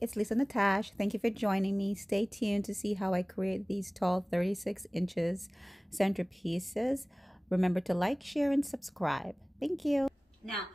it's Lisa Natash. Thank you for joining me. Stay tuned to see how I create these tall 36 inches centerpieces. Remember to like, share, and subscribe. Thank you. Now,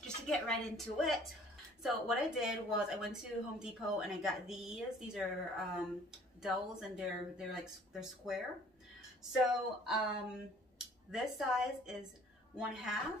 just to get right into it, so what I did was I went to Home Depot and I got these. These are um, dowels and they're they're like they're square. So um, this size is one half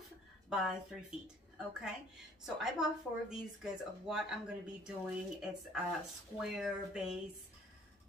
by three feet okay? So I bought four of these because of what I'm going to be doing. It's a square base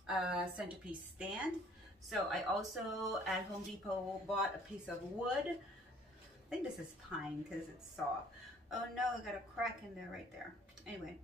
uh, centerpiece stand. So I also at Home Depot bought a piece of wood. I think this is pine because it's soft. Oh no I got a crack in there right there. Anyway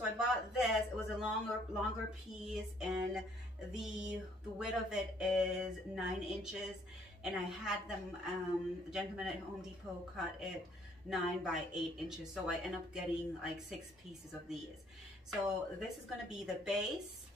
so I bought this. It was a longer longer piece and the the width of it is nine inches. And I had them um, the gentleman at Home Depot cut it nine by eight inches. So I end up getting like six pieces of these. So this is gonna be the base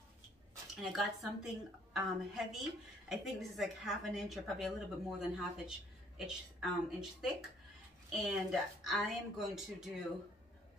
and I got something um, heavy. I think this is like half an inch or probably a little bit more than half inch, inch, um, inch thick. And I am going to do,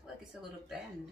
like it's a little bend.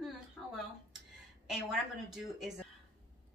Hmm, oh well. And what I'm gonna do is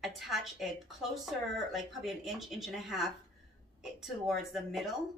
attach it closer, like probably an inch, inch and a half towards the middle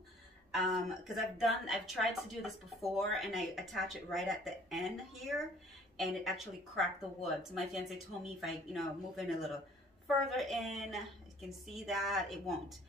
because um, I've done, I've tried to do this before and I attach it right at the end here and it actually cracked the wood. So my fiance told me if I, you know, move in a little further in, you can see that it won't.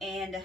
And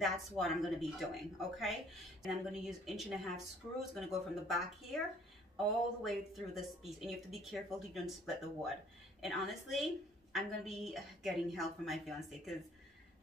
that's what I'm gonna be doing, okay? And I'm gonna use inch and a half screws, gonna go from the back here all the way through this piece. And you have to be careful you don't split the wood. And honestly, I'm gonna be getting help from my fiance because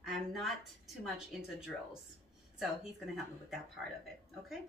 I'm not too much into drills. So he's gonna help me with that part of it, okay?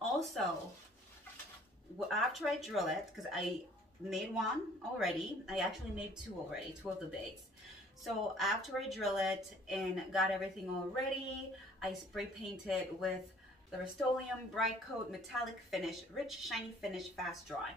Also, after I drill it, because I made one already, I actually made two already, two of the bags. So after I drill it and got everything all ready, I spray paint it with the Rust-Oleum Bright Coat Metallic Finish, Rich Shiny Finish Fast Dry.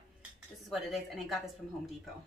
This is what it is, and I got this from Home Depot.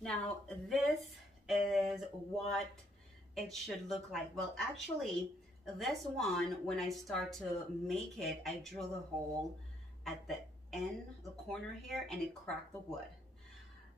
Now, this is what it should look like. Well, actually, this one, when I start to make it, I drill a hole at the end, the corner here, and it cracked the wood.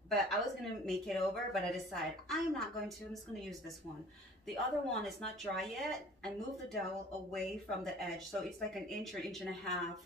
But I was gonna make it over, but I decided I'm not going to, I'm just gonna use this one. The other one is not dry yet. I moved the dowel away from the edge, so it's like an inch or inch and a half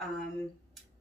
um,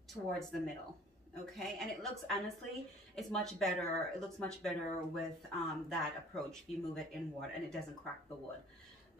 towards the middle, okay? And it looks, honestly, it's much better, it looks much better with um, that approach if you move it inward and it doesn't crack the wood.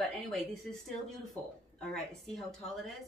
But anyway, this is still beautiful. All right, see how tall it is?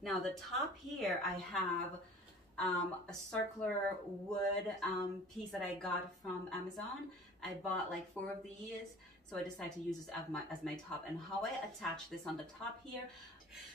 Now the top here, I have um, a circular wood um, piece that I got from Amazon. I bought like four of these, so I decided to use this as my, as my top. And how I attach this on the top here,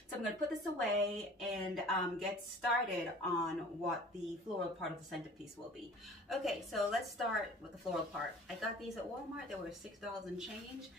so I'm gonna put this away and um, get started on what the floral part of the centerpiece will be. Okay, so let's start with the floral part. I got these at Walmart, they were $6 and change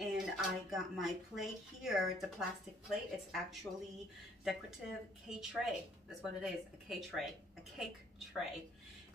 and I got my plate here. It's a plastic plate. It's actually decorative K tray. That's what it is, a K tray, a cake tray.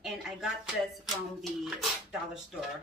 And I got this from the dollar store.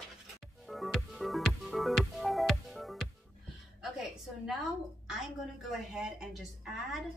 Okay, so now I'm gonna go ahead and just add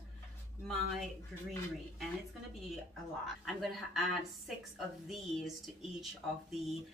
my greenery and it's gonna be a lot. I'm gonna add six of these to each of the,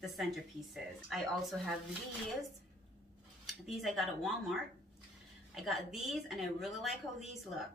the centerpieces. I also have these these I got at Walmart. I got these and I really like how these look.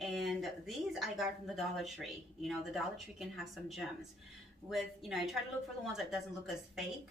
And these I got from the Dollar Tree. You know, the Dollar Tree can have some gems. With, you know, I try to look for the ones that doesn't look as fake.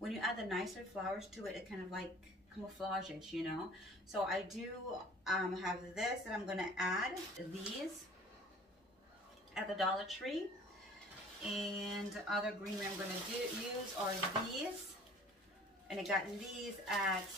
When you add the nicer flowers to it, it kind of like camouflage it, you know. So I do um, have this and I'm gonna add these at the Dollar Tree. And other greenery I'm gonna do, use are these and I got these at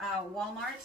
uh, Walmart.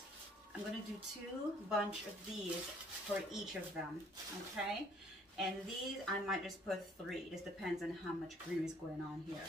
I'm gonna do two bunch of these for each of them, okay? And these, I might just put three. It just depends on how much green is going on here.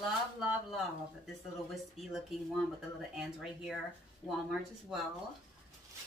Love, love, love this little wispy looking one with the little ends right here. Walmart as well.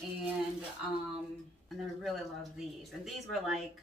And, um, and I really love these. And these were like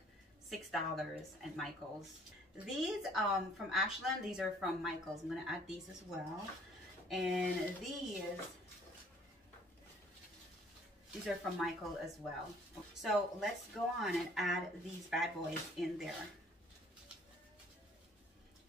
$6 at Michael's. These um, from Ashland, these are from Michaels. I'm gonna add these as well. And these, these are from Michael as well. So let's go on and add these bad boys in there.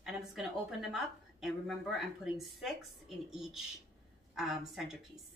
And I'm just gonna open them up. And remember, I'm putting six in each um, centerpiece.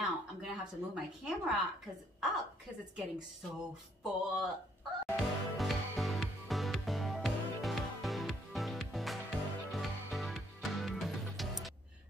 Now I'm gonna have to move my camera cause up because it's getting so full.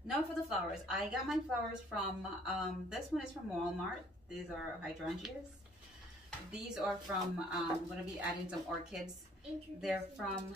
Now for the flowers. I got my flowers from, um, this one is from Walmart. These are hydrangeas. These are from, um, I'm gonna be adding some orchids. They're from,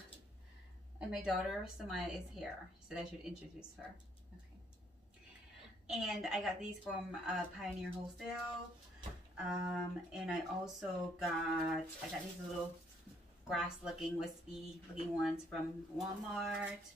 and my daughter Samaya is here. She said I should introduce her. And I got these from uh, Pioneer Wholesale. Um, and I also got, I got these little grass looking wispy looking ones from Walmart.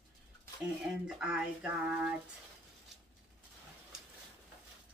And I got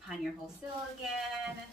Pioneer Wholesale again,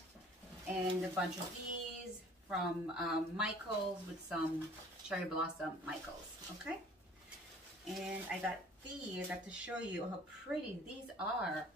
and a bunch of these from um, Michaels with some Cherry Blossom Michaels, okay? And I got these, I have to show you how pretty these are.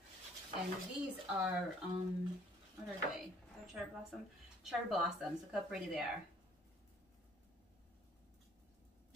And these are, um, what are they? They're cherry blossom? Cherry blossoms, look how pretty they are.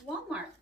Walmart,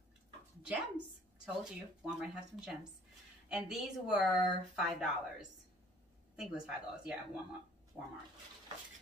gems, told you, Walmart has some gems. And these were $5 I think it was five dollars. Yeah, Walmart. Walmart.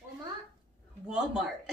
Walmart. Walmart.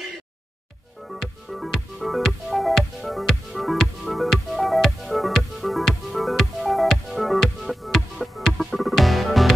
okay guys,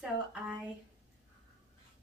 so I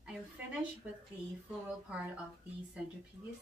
I am finished with the floral part of the centerpiece.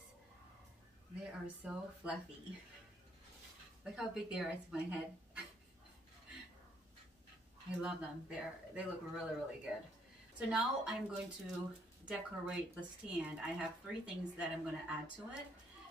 They are so fluffy. Look how big they are to my head. I love them. They're, they look really, really good. So now I'm going to decorate the stand. I have three things that I'm going to add to it.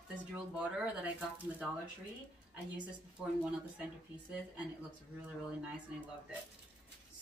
This jeweled border that I got from the Dollar Tree. I used this before in one of the centerpieces and it looks really, really nice and I loved it.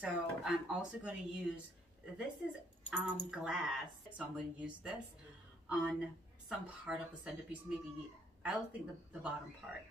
So I'm also going to use, this is um, glass. So I'm going to use this on some part of the centerpiece, maybe, I don't think the, the bottom part.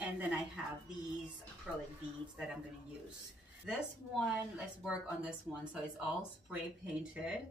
And then I have these acrylic beads that I'm going to use. This one, let's work on this one. So it's all spray painted.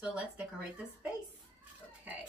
So let's decorate the space. Okay.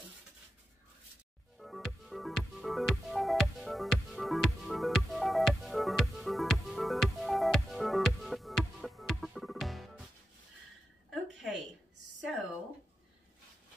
So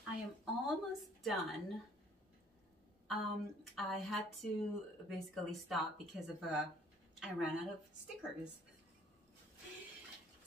I am almost done. Um, I had to basically stop because of uh, I ran out of stickers.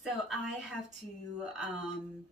So I have to um,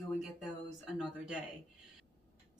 go and get those another day.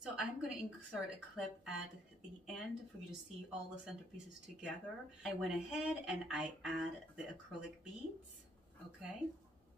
So I'm going to insert a clip at the end for you to see all the centerpieces together. I went ahead and I add the acrylic beads, okay?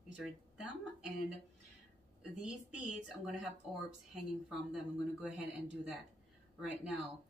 These are them and these beads, I'm going to have orbs hanging from them. I'm going to go ahead and do that right now.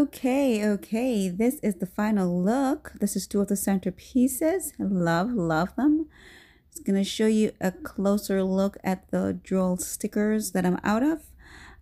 Okay, okay, this is the final look. This is two of the centerpieces. Love, love them. It's to show you a closer look at the jewel stickers that I'm out of.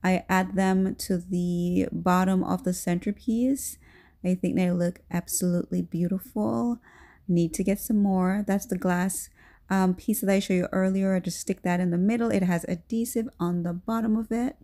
I add them to the bottom of the centerpiece. I think they look absolutely beautiful. Need to get some more. That's the glass um, piece that I showed you earlier. I just stick that in the middle. It has adhesive on the bottom of it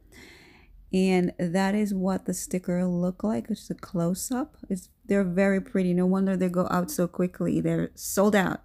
and that is what the sticker look like. It's a close-up. It's they're very pretty. No wonder they go out so quickly. They're sold out.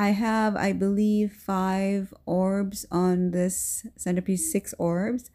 I have i believe five orbs on this centerpiece six orbs.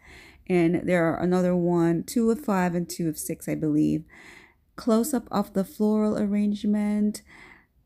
And there are another one two of five and two of six i believe. Close-up of the floral arrangement.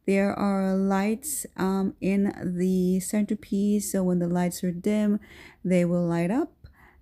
There are lights um, in the centerpiece. So when the lights are dim they will light up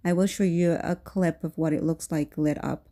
I will show you a clip of what it looks like lit up.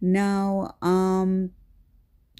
Now, um,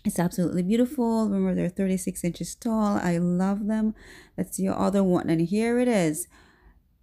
it's absolutely beautiful. Remember, they're 36 inches tall. I love them. Let's see your other one. And here it is.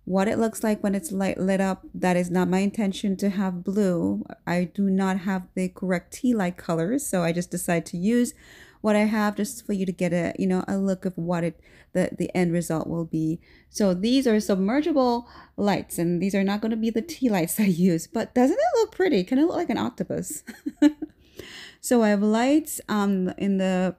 what it looks like when it's light lit up. That is not my intention to have blue. I do not have the correct tea light colors, so I just decided to use what I have just for you to get a you know a look of what it the the end result will be. So these are submergible lights, and these are not going to be the tea lights I use. But doesn't it look pretty? Can it look like an octopus? so I have lights um in the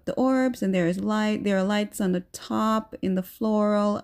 the orbs, and there is light. There are lights on the top in the floral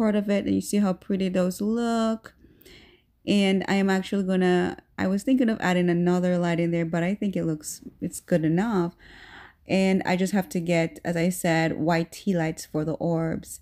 part of it and you see how pretty those look and I am actually gonna I was thinking of adding another light in there but I think it looks it's good enough and I just have to get as I said white tea lights for the orbs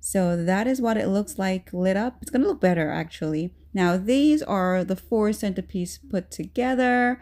so that is what it looks like lit up it's gonna look better actually now these are the four centerpiece put together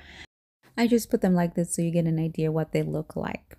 I just put them like this so you get an idea what they look like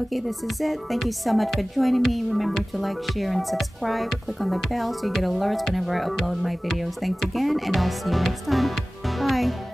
Okay, this is it. Thank you so much for joining me. Remember to like, share, and subscribe. Click on the bell so you get alerts whenever I upload my videos. Thanks again, and I'll see you next time. Bye.